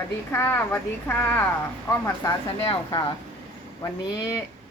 วัสดีค่ะสวัสดีค่ะ อ้อมหันษาชาแนลค่ะ วันนี้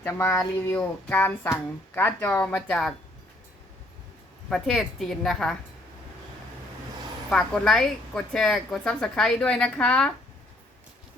จะมารีวิวการสั่งการ์ดจอมาจากประเทศจีนนะคะ ฝากกดไลค์กดแชร์กดซับสไครต์ด้วยนะคะ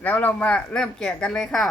แล้วเรามาเริ่มแกะกันเลยค่ะ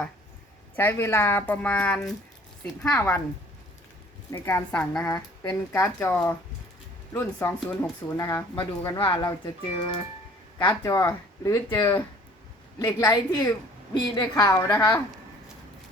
ใช้เวลาประมาณ 15 วัน ในการสั่งนะคะ เป็นการ์ดจอรุ่น 2060 นะคะ มาดูกันว่าเราจะเจอการ์ดจอหรือเจอ เหล็กไหลที่มีในข่าวนะคะ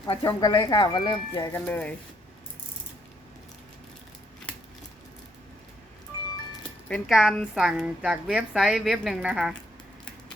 มาชมกันเลยค่ะ มาเริ่มแกะกันเลย เป็นการสั่งจากเว็บไซต์เว็บหนึ่งนะคะ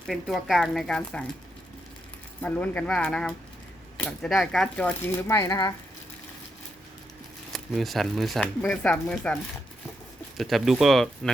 เป็นตัวกลางในการสั่ง มาลุ้นกันว่านะครับเราจะได้การ์ดจอจริงหรือไม่นะคะ มือสั่นมือสั่นมือสั่นมือสั่นแต่จับดูก็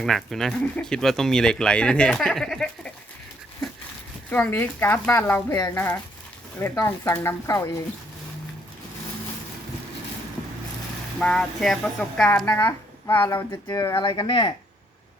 หนักๆอยู่นะ คิดว่าต้องมีเหล็กไหลแน่ ช่วงนี้การ์ดบ้านเราแพงนะคะ เลยต้องสั่งนำเข้าเอง มาแชร์ประสบการณ์นะคะ ว่าเราจะเจออะไรกันแน่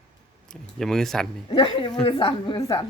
ๆอย่ามือสั่นนี่มือสั่นมือสั่น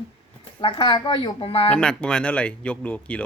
ราคาก็อยู่ประมาณน้ำหนักประมาณเท่าไหร่ ยกดูกิโล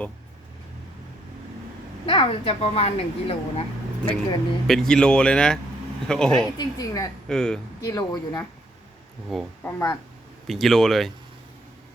น่าจะประมาณหนึ่งกิโลนะหไม่นึ่งเกินนี้เป็นกิโลเลยนะโอ้โหจริงๆนะเออกิโลอยู่นะโอ้โหประมาณเป็นกิโลเลย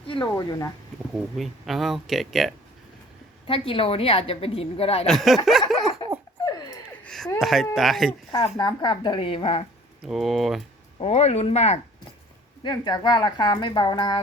กิโลอยู่นะ โอ้โหอ้าวแกะแกะถ้ากิโลนี่อาจจะเป็นหินก็ได้นะ ตายตายข้ามน้ำข้ามทะเลมา โอ้ยโอ้ยลุ้นมาก เนื่องจากว่าราคาไม่เบานะคะ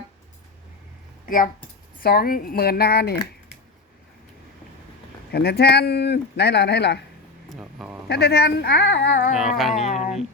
เกือบสองหมื่นนะคะนี่แทนแทนไหนล่ะไหนล่ะเอาเอาแทนแทนอ้าวอ้าวเอาเอาข้างนี้ข้างนี้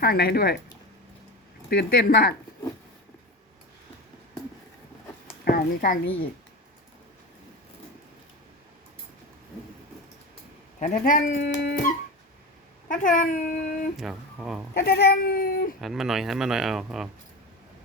ข้างไหนด้วย ตื่นเต้นมาก อ้าวมีข้างนี้อีกแทนแทนแทนแทนแทนเอาเอาแทนแทนแทนหันมาหน่อยหันมาหน่อยเอาเอา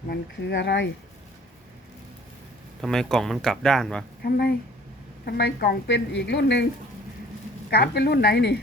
มันคืออะไรทำไมกล่องมันกลับด้านวะทำไมทำไมกล่องเป็นอีกรุ่นหนึ่งการ์ดเป็นรุ่นไหนนี่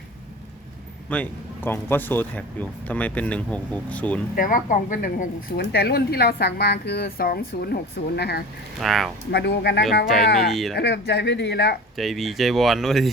ไม่ กล่องก็โซแท็กอยู่ ทำไมเป็นหนึ่งหกหกศูนย์แต่ว่ากล่องเป็นหนึ่งหกศูนย์แต่รุ่นที่เราสั่งมาคือสองศูนย์หกศูนย์นะคะ อ้าว มาดูกันนะคะเริ่มใจว่าไม่ดีแล้ว เริ่มใจไม่ดีแล้ว ใจบีใจบอลด้วยดิ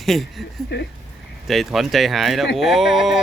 ใจถอนใจหายแล้ว โอ้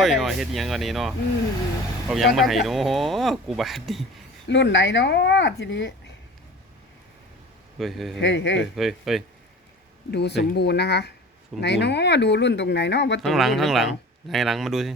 ยเนาะเฮ็ดหยังก่อนนี่เนาะอืมเอาหยังมาให้เนาะโอ้โหกูบาดดิรุ่นไหนเนาะทีนี้ เฮ้ยเฮ้ยเฮ้เฮ้ยยเฮ้เฮ้ยยเฮ้ย ดูสมบูรณ์นะคะ สมไหนบูรเนาณ์ะดูรุ่นตรงไหนเนาะประตูข้างหลังรุ่นข้างหลังรือเปไหนหลังมาดูสิ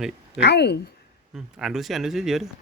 เฮ้ยเฮ้ยเอ้าอืมอ่านดูสิอ่านดูสิเดี๋ยวเดี๋ยว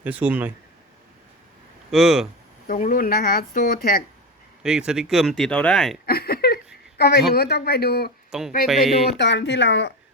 เดี๋ยวซูมหน่อย เออ ตรงรุ่นนะคะโซแท็กเฮ้ยสติกเกอร์มันติดเอาได้ ก็ไม่รู้ต้องไปดู ต้องไปไปไปดูตอนที่เรา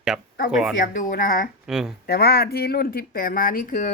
จับต้องไปก่อนเสียบดูนะคะเออแต่ว่าที่รุ่นที่แปะมานี่คือ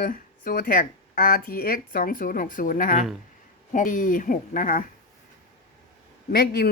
z o t e c RTX 2060 นะคะอืม 6D6 นะคะ Make in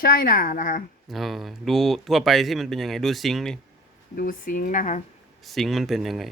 China นะคะเออดูทั่วไปที่มันเป็นยังไง ดูซิงค์นี่ ดูซิงค์นะคะ ซิงค์มันเป็นยังไง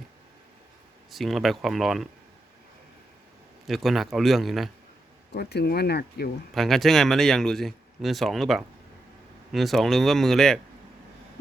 ซิงค์ระบายความร้อนเดี๋ยวก็หนักเอาเรื่องอยู่นะ ก็ถึงว่าหนักอยู่ ผ่านการใช้งานมาได้ยังดูสิมือสองหรือเปล่า มือสองหรือว่ามือแรก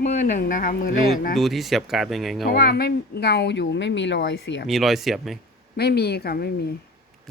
มือหนึ่งนะคะ มือแรดูกนะ ดูที่เสียบการ์ดเป็นไงเพเงาราะว่าไหมไม่เงาอยู่ไม่มีรอยเสียบ มีรอยเสียบไหม ไม่มีค่ะไม่มี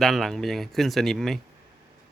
ด้านหลังเป็นยังไง ขึ้นสนิมไหม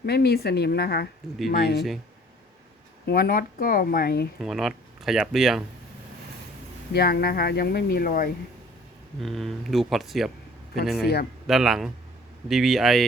ไม่มีสนิมนะคะดูดีใหม่ๆสิหัวน็อตก็ใหม่ หัวน็อตขยับหรือยัง ยังนะคะ ยังไม่มีรอย อืมดูพอร์ตเสียบเป็นยังไง พอร์ตเสียบ ด้านหลัง DVI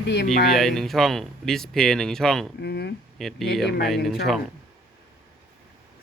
HDMI DVI หนึ่งช่องดิสเพย์หนึ่งช่อง อืม HDMI หนึ่งช่อง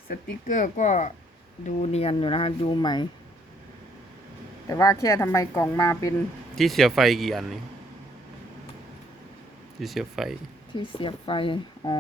สติกเกอร์ก็ดูเนียนอยู่นะคะ ดูใหม่ แต่ว่าแค่ทำไมกล่องมาเป็นที่เสียบไฟกี่อันนี่ที่เสียบไฟที่เสียบไฟ อ๋อ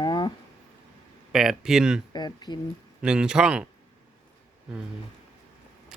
แปดพินแปดพินหนึ่งช่องอืม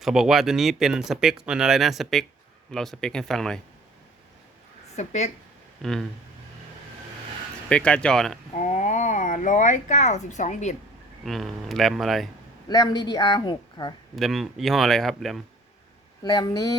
เขาบอกว่าตัวนี้เป็นสเปคมันอะไรนะสเปค เราสเปคให้ฟังหน่อย สเปค อืม สเปคการ์ดจอน่ะ อ๋อร้อยเก้าสิบสองบิต อืม แรมอะไร แรม DDR หกค่ะ แรมยี่ห้ออะไรครับ แรม แรมนี้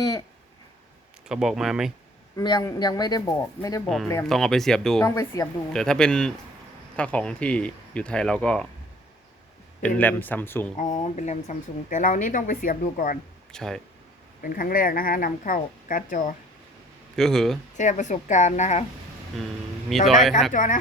เขาบอกมาไหม ยังยังไม่ได้บอก ไม่ได้บอกอืมแรม ต้องเอาไปเสียบดู ต้องไปเสียบดู แต่ถ้าเป็นถ้าของที่อยู่ไทยเราก็เป็น เป็นแรมซัมซุงอ๋อ เป็นแรมซัมซุงแต่เรานี่ต้องไปเสียบดูก่อน ใช่ เป็นครั้งแรกนะคะนำเข้าการ์ดจอเออเหอะแชร์ประสบการณ์นะคะอืมมีเรารอยได้การ์หัดกจอนะ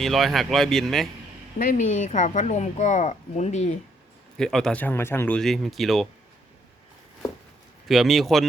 มีรอยหักรอยบินไหม ไม่มีค่ะพัดลมก็หมุนดีเฮ้ยเอาตาช่างมาช่างดูสิมันกี่โลเผื่อมีคน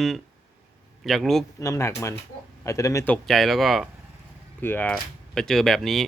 อยากรู้น้ำหนักมัน อาจจะได้ไม่ตกใจแล้วก็เผื่อไปเจอแบบนี้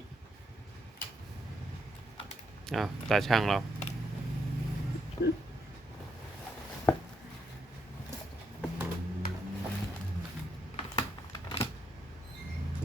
อ้าวตาช่างเรา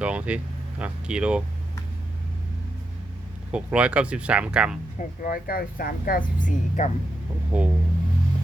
ลองสิอะกี่โลหกร้อยเก้าสิบสามกรัม693 94กรัมโอ้โห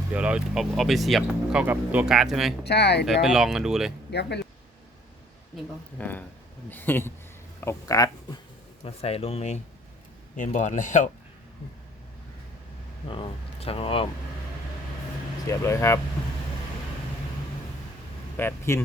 เดี๋ยวเราเอาเอาไปเสียบเข้ากับตัวการ์ดใช่ไหมใช่เดี๋ยวไปลองกันดูเลย เดี๋ยวไปนี่บ่อ่าเอาการ์ดมาใส่ลงในเมนบอร์ดแล้วอ๋อช่างอ้อม เสียบเลยครับแปดพิน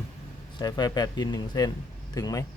สายไฟแปดพินหนึ่งเส้นถึงไหมถึง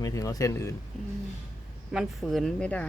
ไม่ถึงเอาเส้นอื่นอืมมันฝืนไม่ได้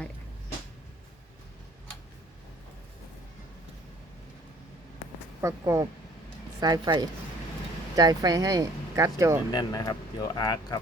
ประกอบสายไฟ จ่ายไฟให้การ์ดจอแน่นๆนะครับ เดี๋ยวอาร์คครับ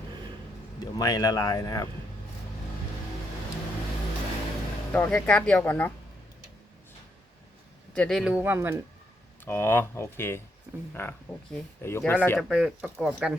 เดี๋ยวไหม้ละลายนะครับ ต่อแค่การ์ดเดียวก่อนเนาะ จะได้รู้ว่ามัน อ๋อ โอเคอืมอะโอเค เดี๋ยวยกเดี๋ยวมาเราเสียบจะไปประกอบกัน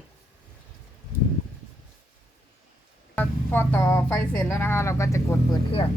พอต่อไฟเสร็จแล้วนะคะ เราก็จะกดเปิดเครื่อง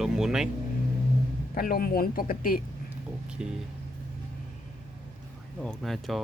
ลมหมุนไหมพัดลมหมุนปกติ โอเค ออกหน้าจอ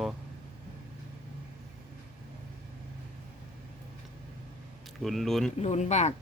ลุ้นลุ้นลุ้นมาก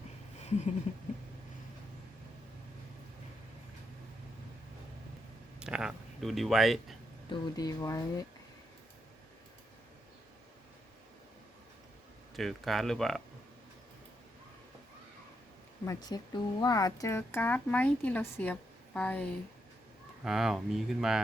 อะดูดีไว้ ดูดีไว้ เจอการ์ดหรือเปล่า มาเช็คดูว่าเจอการ์ดไหมที่เราเสียบไป อ้าว มีขึ้นมา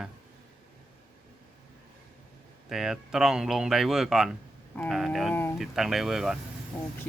แต่ต้องลงไดเวอร์ก่อนอ๋ออ่าเดี๋ยวติดตั้งไดเวอร์ก่อน โอเค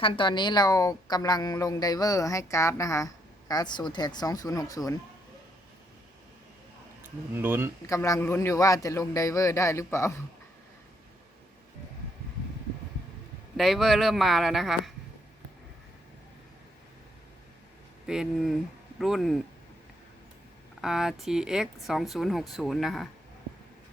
ขั้นตอนนี้เรากำลังลงไดเวอร์ให้การ์ดนะคะ การ์ดสูเทค2060ลุ้นกำลังลุ้นอยู่ว่าจะลงไดเวอร์ได้หรือเปล่า ไดเวอร์เริ่มมาแล้วนะคะ เป็นรุ่น RTX 2060 นะคะ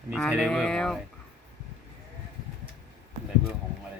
อันนี้ใช้ไดเวอร์ของมาแล้วอะไรไดเวอร์ของอะไร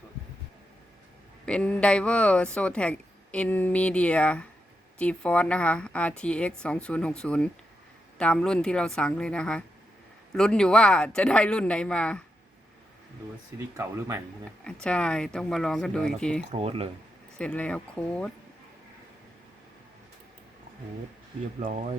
สุดเป็นไดเวอร์โซแท็ก NVIDIA GeForce นะคะ RTX 2060 ตามรุ่นที่เราสั่งเลยนะคะ ลุ้นอยู่ว่าจะได้รุ่นไหนมา ดูว่าซีรีส์เก่าหรือใหม่ใช่ไหมใช่ ต้องมาลองกันดูอีกที แล้วโค้ดเลย เสร็จแล้วโค้ด โค้ดเรียบร้อย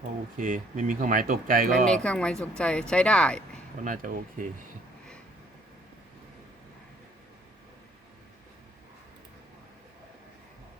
โอเค ไม่มีเครื่องหมายตกใจก็ไม่มีเครื่องหมายสกใจใช้ได้ ก็น่าจะโอเค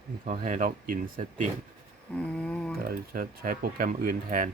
นี่เขาให้ล็อกอินเซตติ้งอ๋อแต่เราจะใช้โปรแกรมอื่นแทน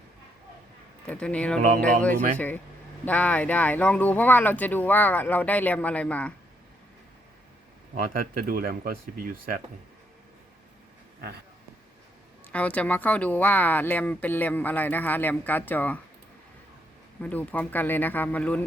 แต่ตัวนี้เราลลองงไดลองเวอร์ดูไหม เฉยๆได้ได้ลองดูเพราะว่าเราจะดูว่าเราได้แรมอะไรมา อ๋อ ถ้าจะดูแรมก็ CPU Z เลยอะ เราจะมาเข้าดูว่าแรมเป็นแรมอะไรนะคะแรมการ์ดจอ มาดูพร้อมกันเลยนะคะ มาลุ้น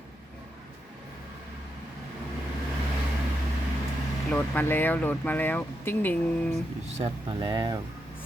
โหลดมาแล้วโหลดมาแล้ว ติ้งดิง CPU Z มาแล้ว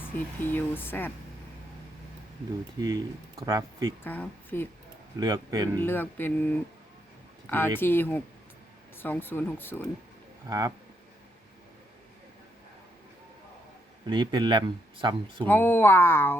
CPU Z ดูที่กราฟิก กราฟิกเลือกเป็น เลือกเป็น GTX RT 6 2060ครับอันนี้เป็นแรมซัมซุงโอ้ว้าว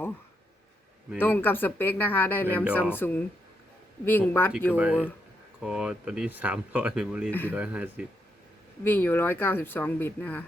ตรงกับสเปคนะคะ ได้แรมเดี๋ยวซัมซุงวิ่งบัสอยู่คอตัวนี้สามร้อยเมมโมรี่สี่ร้อยห้าสิบวิ่งอยู่192บิตนะคะ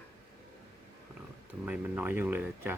ทำไมมันน้อยจังเลยล่ะจ๊ะ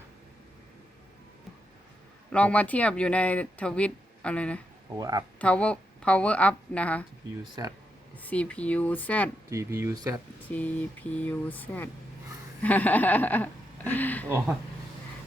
ลองมาเทียบอยู่ในทวิตอะไรนะ power up power power up นะคะ GPU Z CPU Z GPU Z GPU Z โอ้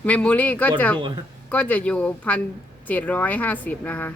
Memory ก็จะปวดหัวก็จะอยู่พันเจ็ดร้อยห้าสิบนะคะ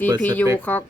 GPU เปิดสเปคคล็อก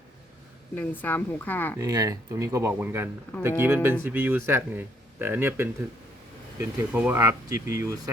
หนึ่งสามหกห้า นี่ไง ตรงนี้ก็บอกเหมือนกันอ๋อ ตะกี้มันเป็น CPU Z ไง แต่อันเนี้ยเป็นถึเป็นถึง power up GPU Z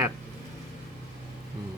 อืม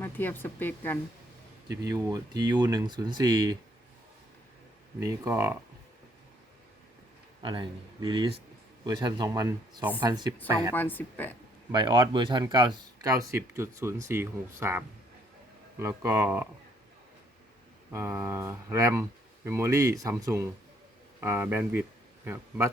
มาเทียบสเปคกัน GPU TU หนึ่งศูนย์สี่นี้ก็ อะไรนี่ release เวอร์ชันสองพันสองพันสิบแปด2018 BIOS เวอร์ชันเก้าเก้าสิบจุดศูนย์สี่หกสามแล้วก็อ่า RAM Memory Samsung อ่า Bandwidth นะครับบัต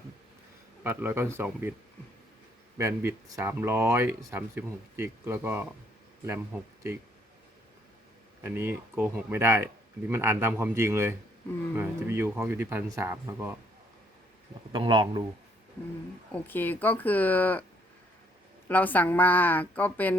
บัตร้อยเก้าสิบสองบิต แบนด์วิดสามร้อยสามสิบหกจิก แล้วก็แรมหกจิก อันนี้โกหกไม่ได้ อันนี้มันอ่านตามความจริงเลยอืมอ่า GPU เขาอยู่ที่พันสามแล้วก็เราก็ต้องลองดู อืมโอเคก็คือ เราสั่งมาก็เป็น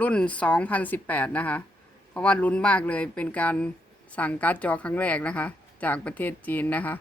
รุ่น 2018 นะคะ เพราะว่าลุ้นมากเลยเป็นการสั่งการ์ดจอครั้งแรกนะคะ จากประเทศจีนนะคะ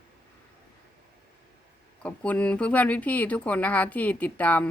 ขอบคุณเพื่อนๆพี่ๆทุกคนนะคะ ที่ติดตาม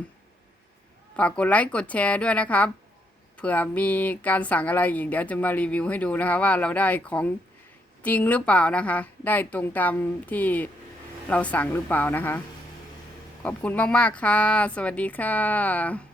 ฝากกดไลค์กดแชร์ด้วยนะครับ เผื่อมีการสั่งอะไรอีกเดี๋ยวจะมารีวิวให้ดูนะคะ ว่าเราได้ของจริงหรือเปล่านะคะ ได้ตรงตามที่เราสั่งหรือเปล่านะคะ ขอบคุณมาก ๆ ค่ะ สวัสดีค่ะ